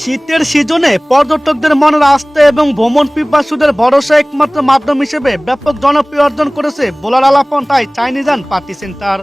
শীতের সিজনে পর্যটকদের মনে রাস্তা এবং ভ্রমণ পিপাসুদের ভরসা একমাত্র মাধ্যম হিসেবে ব্যাপক জনপ্রিয় অর্জন করেছে বোলার আলাপন তাই চাইনিজান পার্টি সেন্টার।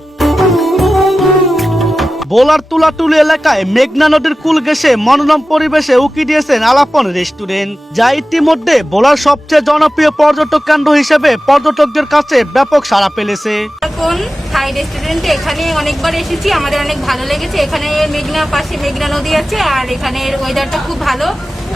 বোলার তুলাটুলি এলাকায় মেঘনা নদীর কুল ঘেসে মনোরম পরিবেশে উকি দিয়েছেন আলাপন রেস্টুরেন্ট যা ইতিমধ্যে বোলার সবচেয়ে জনপ্রিয় পর্যটক কেন্দ্র হিসেবে পর্যটকদের কাছে ব্যাপক সাড়া পেলেছে এখন থাই রেস্টুরেন্টে এখানে অনেকবার এসেছি আমাদের অনেক ভালো লেগেছে। এখানে মেঘনা পাশে মেঘনা নদী আছে আর এখানের ওয়েদারটা খুব ভালো।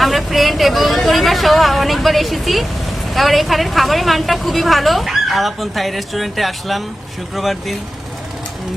আমরা ফ্রেন্ড এবং পরিবার সহ অনেকবার এসেছি। এবার এখানের খাবারের মানটা খুবই ভালো। আলাপন থাই রেস্টুরেন্টে আসলাম শুক্রবার দিন।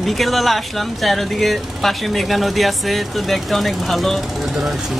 বিকেলবেলা আসলাম, চারিদিকে পাশে মেঘনা নদী আছে, তো দেখতে অনেক ভালো।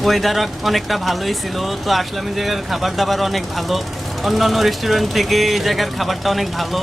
ওয়েদার অনেকটা ভালোই ছিল, তো আসলাম এই জায়গার খাবার দাবার অনেক ভালো। অন্যান্য রেস্টুরেন্ট থেকে এই জায়গার খাবারটা অনেক ভালো।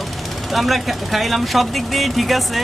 তো আমরা খাইলাম, সব দিক দিয়েই ঠিক আছে,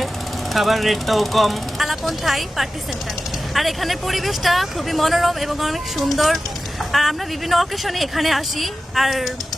খাবার রেটটাও কম। আলাপন থাই পার্টি সেন্টার আর এখানে পরিবেশটা খুবই মনোরম এবং অনেক সুন্দর। আর আমরা বিভিন্ন অকেশনে এখানে আসি, আর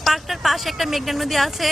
পার্কটার পাশে একটা মেঘনা নদী আছে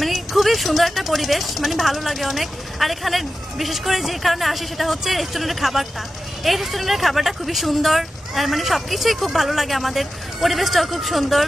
মানে খুবই সুন্দর একটা পরিবেশ মানে ভালো লাগে অনেক। আর এখানে বিশেষ করে যে কারণে আসি সেটা হচ্ছে রেস্টুরেন্টের খাবারটা। এই রেস্টুরেন্টের খাবারটা খুবই সুন্দর আর মানে সব কিছুই খুব ভালো লাগে আমাদের। পরিবেশটাও খুব সুন্দর।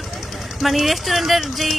মানে রেস্টুরেন্টের যেই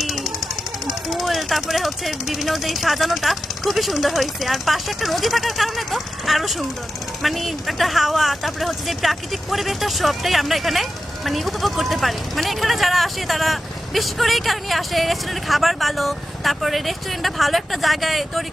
ফুল তারপরে হচ্ছে বিভিন্ন যেই সাজানোটা খুবই সুন্দর হয়েছে। আর পাশে একটা নদী থাকার কারণে তো আরও সুন্দর। মানে একটা হাওয়া, তারপরে হচ্ছে যে প্রাকৃতিক পরিবেশটা সবটাই আমরা এখানে মানে উপভোগ করতে পারি। মানে এখানে যারা আসে তারা বেশি করে এই কারণে আসে? রেস্টুরেন্টের খাবার ভালো তারপরে রেস্টুরেন্টটা ভালো একটা জায়গায় তৈরি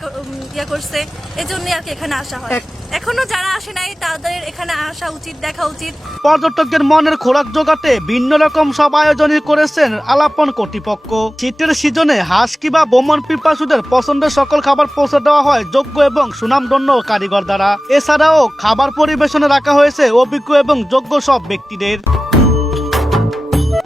ইয়ে করছে এই জন্যই আর কি এখানে আসা হয়। এখনও যারা আসে নাই তাদের এখানে আসা উচিত দেখা উচিত। পর্যটকদের মনের খোরাক জোগাতে ভিন্ন রকম সব আয়োজনই করেছেন আলাপন কর্তৃপক্ষ। শীতের সিজনে হাঁস কিবা ভ্রমণ পিপাসুদের পছন্দের সকল খাবার পৌঁছে দেওয়া হয় যোগ্য এবং সুনামধন্য কারিগর দ্বারা। এছাড়াও খাবার পরিবেশনে রাখা হয়েছে অভিজ্ঞ এবং যোগ্য সব ব্যক্তিদের।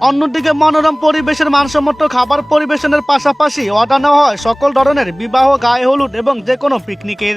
অন্যদিকে মনোরম পরিবেশের মানসম্মত খাবার পরিবেশনের পাশাপাশি অর্ডার নেওয়া হয় সকল ধরনের বিবাহ, গায়ে হলুদ এবং যে কোনো পিকনিকের।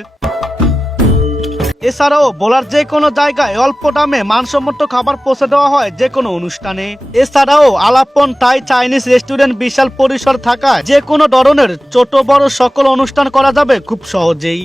এছাড়াও বলার যে কোনো জায়গায় অল্প দামে মানসম্মত খাবার পৌঁছে দেওয়া হয় যে কোনো অনুষ্ঠানে। এছাড়াও আলাপন থাই চাইনিজ রেস্টুরেন্ট বিশাল পরিসর থাকায় যে কোনো ধরনের ছোট বড় সকল অনুষ্ঠান করা যাবে খুব সহজেই।